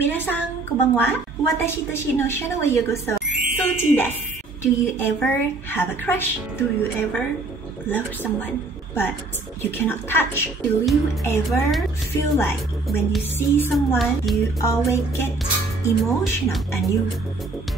Minasan konbanwa. Watashi to Shinosha no Yogoso. Sujy desu. Do you ever have a crush? Do you ever love someone but you cannot touch? Do you ever feel like when you see someone you always get emotional and you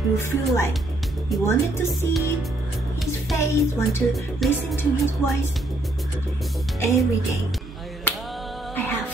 you feel like you wanted to see always want to listen to his voice every day. I have.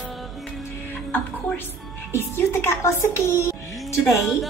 Of course, it's Yutaka Ozaki. Today,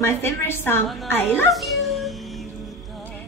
my favorite song, I Love You.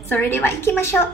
So ready, waiki macho.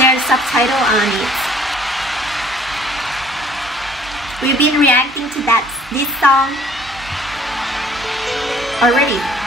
There's subtitle on it. We've been reacting to that this song already.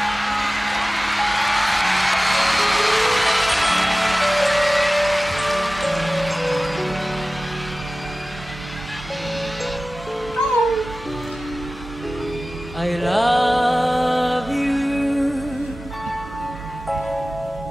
I love you.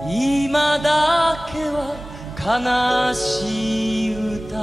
今だけは悲しい歌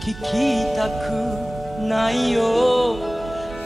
聞きたくないよ。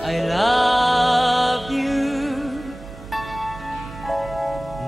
I love you.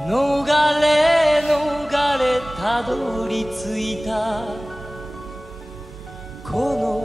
逃れ逃れたどり着いた。この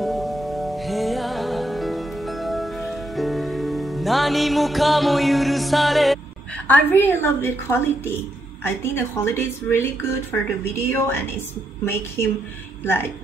I really love the quality I think the quality is really good for the video and it's make him like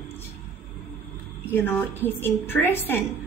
you know he's in present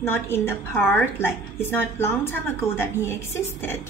not in the part like it's not long time ago that he existed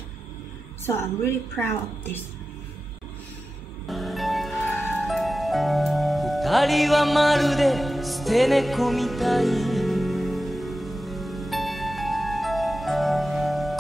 so I'm really proud of this 二人はまるで捨て猫みたい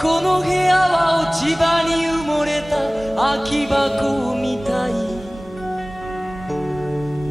この部屋は落ち葉に埋もれた空き箱みたい。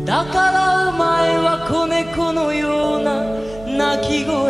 だからお前は子猫のような鳴き声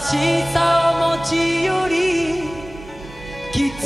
しさを持ちよりきつ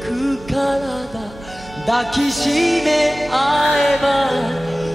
く体抱きしめ合えば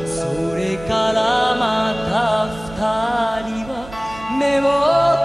それからまた二人は目を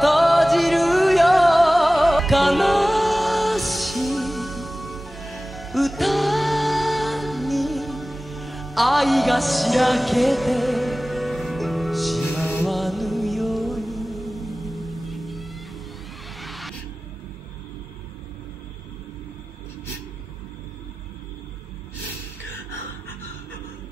閉じるよ。悲しい歌に愛がしらけて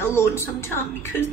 alone sometimes because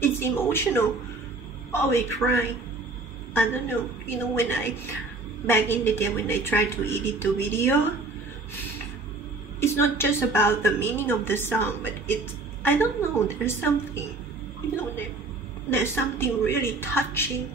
it's emotional. Always cry. I don't know, you know, when I, back in the day when I tried to edit the video, it's not just about the meaning of the song, but it's, I don't know, there's something, you know, there, there's something really touching.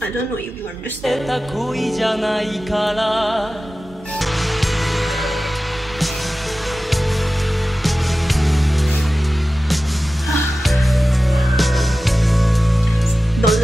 I don't know if you understand.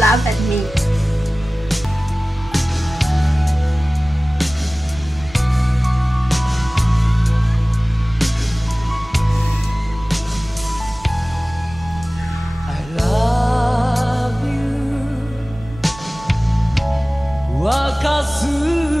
laugh at me. 若す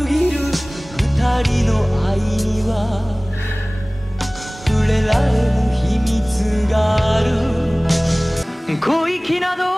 ぎる二人の愛には触れられぬ秘密がある。小粋など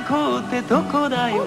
ってどこだよ、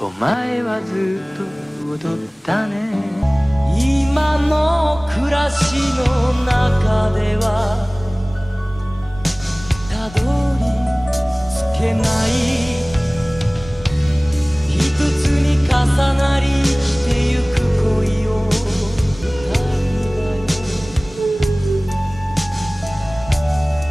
oh、お前はずっと踊ったね。今の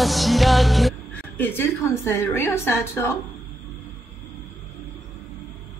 Is it considered a sad song?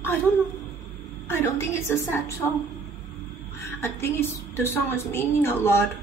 I don't know. I don't think it's a sad song. I think it's the song is meaning a lot.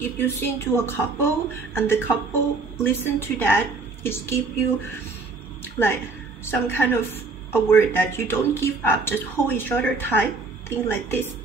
If you sing to a couple and the couple listen to that, it give you like some kind of a word that you don't give up, just hold each other tight, things like this.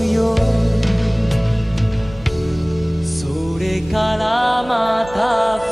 れからまた二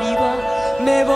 人は目を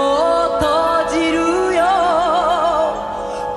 閉じるよ。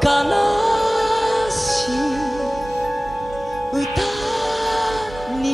悲しい歌に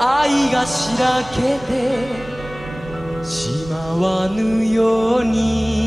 愛がしらけてしまわぬように。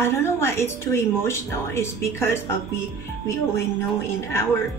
I don't know why it's too emotional. It's because of we we always know in our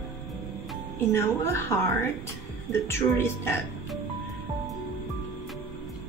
in our heart the truth is that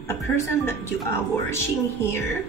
a person that you are watching here,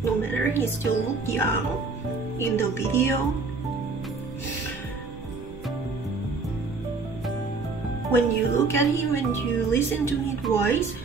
no matter he still look young in the video, when you look at him and you listen to his voice,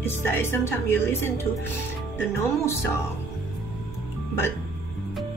it's like sometimes you listen to the normal song, but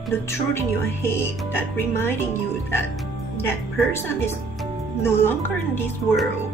the truth in your head that reminding you that that person is no longer in this world.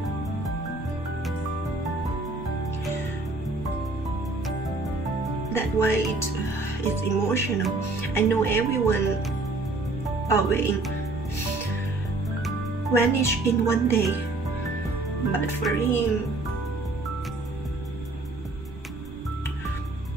That way it, it's emotional. I know everyone away vanish in one day, but for him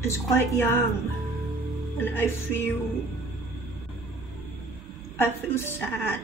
is quite young and I feel I feel sad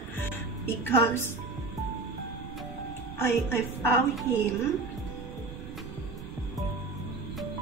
because I I found him.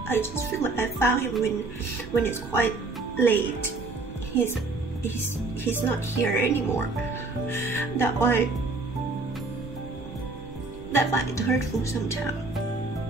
I just feel like I found him when when it's quite late. He's he's he's not here anymore. That why that why it's hurtful sometimes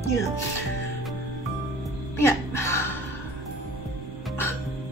you know. Yeah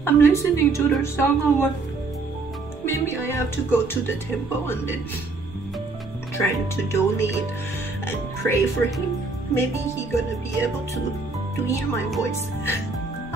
I'm listening to the song or what maybe I have to go to the temple and then trying to donate and pray for him maybe he gonna be able to to hear my voice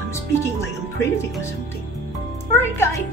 I'm speaking like I'm crazy or something alright guys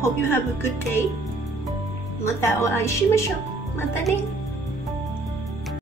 hope you have a good day またお会いしましょうまたね